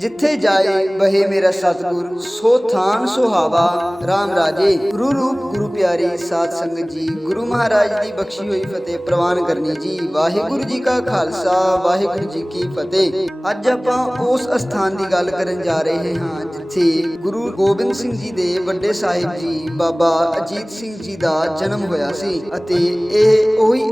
ਜਿੱਥੇ ਜਾਏ ਬਹੇ ਮੇਰਾ ਸਤਿਗੁਰ, ਸੋ ਥਾਨ ਸੁਹਾਵਾ। RAM ਰਾਜੇ, ਗੁਰੂ ਰੂਪ, ਗੁਰੂ ਪਿਆਰੀ, ਸਾਧ ਸੰਗਤ ਜੀ, ਗੁਰੂ ਮਹਾਰਾਜ ਦੀ ਬਖਸ਼ੀ ਹੋਈ ਫਤਿਹ ਪ੍ਰਵਾਨ ਕਰਨੀ ਜੀ। ਵਾਹਿਗੁਰੂ ਜੀ ਕਾ ਖਾਲਸਾ, ਵਾਹਿਗੁਰੂ ਜੀ ਕੀ ਫਤਿਹ। ਅੱਜ ਆਪਾਂ ਉਸ ਅਸਥਾਨ ਦੀ ਗੱਲ ਕਰਨ ਜਾ ਰਹੇ ਹਾਂ, ਜਿੱਥੇ ਗੁਰੂ ਗੋਬਿੰਦ ਸਿੰਘ ਜੀ ਦੇ ਵੱਡੇ ਸਾਹਿਬ ਜੀ, ਬਾਬਾ ਅਜੀਤ ਸਿੰਘ ਜੀ ਦਾ ਜਨਮ ਹੋਇਆ ਸੀ ਅਤੇ ਇਹ ਉਹੀ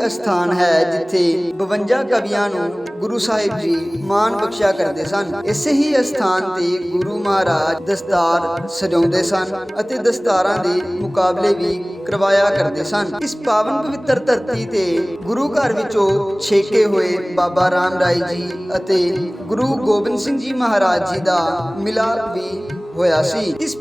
ਅਸਥਾਨ ਹੈ ਜਿੱਥੇ 52 ਕਵੀਆਂ ਨੂੰ ਗੁਰੂ ਸਾਹਿਬ ਜੀ ਮਾਨ ਬਖਸ਼ਿਆ ਕਰਦੇ ਸਨ। ਇਸੇ ਹੀ ਅਸਥਾਨ ਤੇ ਗੁਰੂ ਮਹਾਰਾਜ ਦਸਤਾਰ ਸਜਾਉਂਦੇ ਸਨ ਅਤੇ ਦਸਤਾਰਾਂ ਦੇ ਮੁਕਾਬਲੇ ਵੀ ਕਰਵਾਇਆ ਕਰਦੇ ਸਨ। ਇਸ ਪਾਵਨ ਪਵਿੱਤਰ ਧਰਤੀ ਤੇ ਗੁਰੂ ਘਰ ਵਿੱਚੋਂ ਛੇਕੇ ਹੋਏ ਬਾਬਾ ਰਾਮ ਰਾਏ ਜੀ ਅਤੇ ਗੁਰੂ ਗੋਬਿੰਦ ਸਿੰਘ ਜੀ ਮਹਾਰਾਜ ਜੀ ਦਾ ਮਿਲਾਪ ਵੀ ਹੋਇਆ ਸੀ। ਇਸ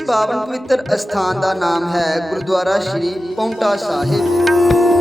ਪਾਵਨ ਪਵਿੱਤਰ ਅਸਥਾਨ ਦਾ ਨਾਮ ਹੈ ਗੁਰਦੁਆਰਾ ਸ਼੍ਰੀ ਪੌਂਟਾ ਸਾਹਿਬ।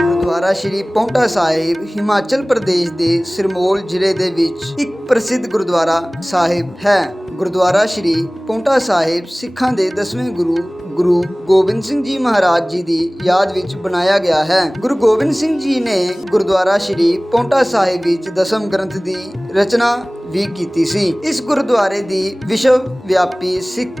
ਗੁਰਦੁਆਰਾ ਸ਼੍ਰੀ ਪੌਂਟਾ ਸਾਹਿਬ ਹਿਮਾਚਲ ਪ੍ਰਦੇਸ਼ ਦੇ ਸਿਰਮੌਲ ਜ਼ਿਲ੍ਹੇ ਦੇ ਵਿੱਚ ਇੱਕ ਪ੍ਰਸਿੱਧ ਗੁਰਦੁਆਰਾ ਸਾਹਿਬ ਹੈ। ਗੁਰਦੁਆਰਾ ਸ਼੍ਰੀ ਪੌਂਟਾ ਸਾਹਿਬ ਸਿੱਖਾਂ ਦੇ 10ਵੇਂ ਗੁਰੂ ਗੁਰੂ ਗੋਬਿੰਦ ਸਿੰਘ ਜੀ ਮਹਾਰਾਜ ਜੀ ਦੀ ਯਾਦ ਵਿੱਚ ਬਣਾਇਆ ਗਿਆ ਹੈ। ਗੁਰੂ ਗੋਬਿੰਦ ਸਿੰਘ ਜੀ ਨੇ ਗੁਰਦੁਆਰਾ ਸ਼੍ਰੀ ਪੌਂਟਾ ਸਾਹਿਬ ਵਿੱਚ ਦਸਮ ਗ੍ਰੰਥ ਦੀ ਰਚਨਾ ਵੀ ਕੀਤੀ ਸੀ। ਇਸ ਗੁਰਦੁਆਰੇ ਦੀ ਵਿਸ਼ਵ ਵਿਆਪੀ ਸਿੱਖ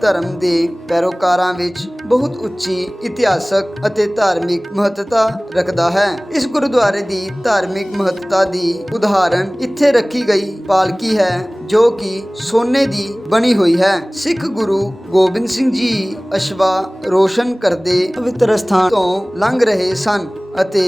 ਧਰਮ ਦੇ ਪੈਰੋਕਾਰਾਂ ਵਿੱਚ ਬਹੁਤ ਉੱਚੀ ਇਤਿਹਾਸਕ ਅਤੇ ਧਾਰਮਿਕ ਮਹੱਤਤਾ ਰੱਖਦਾ ਹੈ। ਇਸ ਗੁਰਦੁਆਰੇ ਦੀ ਧਾਰਮਿਕ ਮਹੱਤਤਾ ਦੀ ਉਦਾਹਰਣ ਇੱਥੇ ਰੱਖੀ ਗਈ ਪਾਲਕੀ ਹੈ, ਜੋ ਕਿ ਸੋਨੇ ਦੀ ਬਣੀ ਹੋਈ ਹੈ। ਸਿੱਖ ਗੁਰੂ ਗੋਬਿੰਦ ਸਿੰਘ ਜੀ ਅਸ਼ਵਾ ਰੋਸ਼ਨ ਕਰਦੇ ਪਵਿੱਤਰ ਸਥਾਨ ਤੋਂ ਲੰਘ ਰਹੇ ਸਨ ਅਤੇ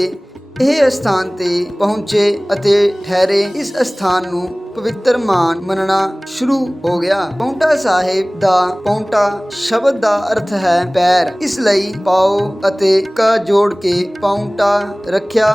ਇਹ ਸਥਾਨ ਤੇ ਪਹੁੰਚੇ ਅਤੇ ਠਹਿਰੇ। ਇਸ ਸਥਾਨ ਨੂੰ ਪਵਿੱਤਰ ਮਾਨ ਮੰਨਣਾ ਸ਼ੁਰੂ ਹੋ ਗਿਆ। ਪੌਂਟਾ ਸਾਹਿਬ ਦਾ ਪੌਂਟਾ ਸ਼ਬਦ ਦਾ ਅਰਥ ਹੈ ਪੈਰ। ਇਸ ਲਈ ਪਾਓ ਅਤੇ ਕ ਜੋੜ ਕੇ ਪੌਂਟਾ ਰੱਖਿਆ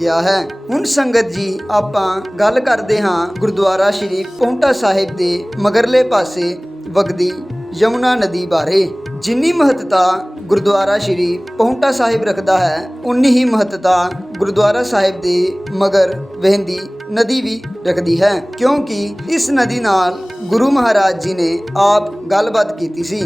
ਗਿਆ ਹੈ। ਹੁਣ ਸੰਗਤ ਜੀ, ਆਪਾਂ ਗੱਲ ਕਰਦੇ ਹਾਂ ਗੁਰਦੁਆਰਾ ਸ਼੍ਰੀ ਪੌਂਟਾ ਸਾਹਿਬ ਦੇ ਮਗਰਲੇ ਪਾਸੇ ਵਗਦੀ ਯਮੁਨਾ ਨਦੀ ਬਾਰੇ। ਜਿੰਨੀ ਮਹੱਤਤਾ ਗੁਰਦੁਆਰਾ ਸ਼੍ਰੀ ਪਹੁੰਟਾ ਸਾਹਿਬ ਰੱਖਦਾ ਹੈ, ਉਨੀ ਹੀ ਮਹੱਤਤਾ ਗੁਰਦੁਆਰਾ ਸਾਹਿਬ ਦੇ ਮਗਰ ਵਹਿੰਦੀ ਨਦੀ ਵੀ ਰੱਖਦੀ ਹੈ, ਕਿਉਂਕਿ ਇਸ ਨਦੀ ਨਾਲ ਗੁਰੂ ਮਹਾਰਾਜ ਜੀ ਨੇ ਆਪ ਗੱਲਬਾਤ ਕੀਤੀ ਸੀ।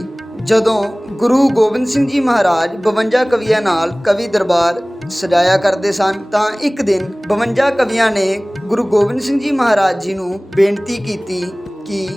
ਜਦੋਂ ਗੁਰੂ ਗੋਬਿੰਦ ਸਿੰਘ ਜੀ ਮਹਾਰਾਜ 52 ਕਵੀਆਂ ਨਾਲ ਕਵੀ ਦਰਬਾਰ ਸਜਾਇਆ ਕਰਦੇ ਸਨ, ਤਾਂ ਇੱਕ ਦਿਨ 52 ਕਵੀਆਂ ਨੇ ਗੁਰੂ ਗੋਬਿੰਦ ਸਿੰਘ ਜੀ ਮਹਾਰਾਜ ਜੀ ਨੂੰ ਬੇਨਤੀ ਕੀਤੀ ਕਿ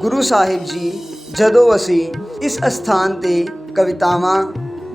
ਗੁਰੂ ਸਾਹਿਬ ਜੀ, ਜਦੋਂ ਅਸੀਂ ਇਸ ਅਸਥਾਨ ਤੇ ਕਵਿਤਾਵਾਂ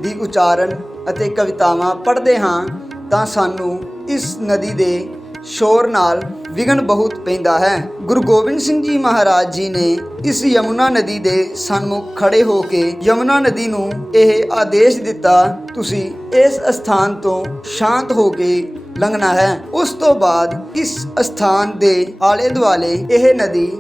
ਦੀ ਉਚਾਰਨ ਅਤੇ ਕਵਿਤਾਵਾਂ ਪੜ੍ਹਦੇ ਹਾਂ ਤਾਂ ਸਾਨੂੰ ਇਸ ਨਦੀ ਦੇ ਸ਼ੋਰ ਨਾਲ ਵਿਗਨ ਬਹੁਤ ਪੈਂਦਾ ਹੈ। ਗੁਰੂ ਗੋਬਿੰਦ ਸਿੰਘ ਜੀ ਮਹਾਰਾਜ ਜੀ ਨੇ ਇਸ ਯਮੁਨਾ ਨਦੀ ਦੇ ਸਨਮੁਖ ਖੜੇ ਹੋ ਕੇ ਯਮੁਨਾ ਨਦੀ ਨੂੰ ਇਹ ਆਦੇਸ਼ ਦਿੱਤਾ, ਤੁਸੀਂ ਇਸ ਅਸਥਾਨ ਤੋਂ ਸ਼ਾਂਤ ਹੋ ਕੇ ਲੰਘਣਾ ਹੈ। ਉਸ ਤੋਂ ਬਾਅਦ ਇਸ ਅਸਥਾਨ ਦੇ ਆਲੇ ਦੁਆਲੇ ਇਹ ਨਦੀ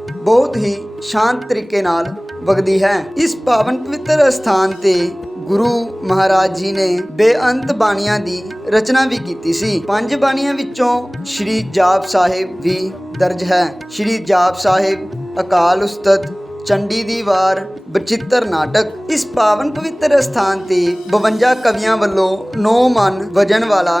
ਬਹੁਤ ਹੀ ਸ਼ਾਂਤ ਤਰੀਕੇ ਨਾਲ ਵਗਦੀ ਹੈ। ਇਸ ਪਾਵਨ ਪਵਿੱਤਰ ਅਸਥਾਨ ਤੇ ਗੁਰੂ ਮਹਾਰਾਜ ਜੀ ਨੇ ਬੇਅੰਤ ਬਾਣੀਆਂ ਦੀ ਰਚਨਾ ਵੀ ਕੀਤੀ ਸੀ। ਪੰਜ ਬਾਣੀਆਂ ਵਿੱਚੋਂ ਸ਼੍ਰੀ ਜਾਪ ਸਾਹਿਬ ਵੀ ਦਰਜ ਹੈ। ਸ਼੍ਰੀ ਜਾਪ ਸਾਹਿਬ, ਅਕਾਲ ਉਸਤਤ, ਚੰਡੀ ਦੀ ਵਾਰ, ਬਚਿੱਤਰ ਨਾਟਕ। ਇਸ ਪਾਵਨ ਪਵਿੱਤਰ ਸਥਾਨ ਤੇ 52 ਕਵੀਆਂ ਵੱਲੋਂ ਨੌ ਮਨ ਵਜਣ ਵਾਲਾ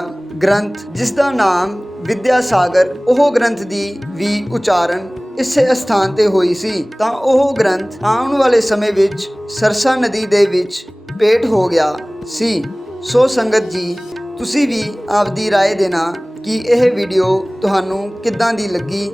ਗ੍ਰੰਥ ਜਿਸ ਦਾ ਨਾਮ ਵਿਦਿਆ ਸਾਗਰ ਉਹ ਗ੍ਰੰਥ ਦੀ ਵੀ ਉਚਾਰਨ ਇਸੇ ਸਥਾਨ ਤੇ ਹੋਈ ਸੀ ਤਾਂ ਉਹ ਗ੍ਰੰਥ ਆਉਣ ਵਾਲੇ ਸਮੇਂ ਵਿੱਚ ਸਰਸਾ ਨਦੀ ਦੇ ਵਿੱਚ ਪੇਟ ਹੋ ਗਿਆ ਸੀ ਸੋ ਸੰਗਤ ਜੀ ਤੁਸੀਂ ਵੀ ਆਪਦੀ رائے ਦੇਣਾ ਕਿ ਇਹ ਵੀਡੀਓ ਤੁਹਾਨੂੰ ਕਿੱਦਾਂ ਦੀ ਲੱਗੀ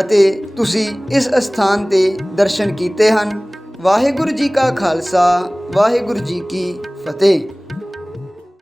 ਅਤੇ ਤੁਸੀਂ ਇਸ ਸਥਾਨ ਤੇ ਦਰਸ਼ਨ ਕੀਤੇ ਹਨ ਵਾਹਿਗੁਰੂ ਜੀ ਕਾ ਖਾਲਸਾ ਵਾਹਿਗੁਰੂ ਜੀ ਕੀ ਫਤਿਹ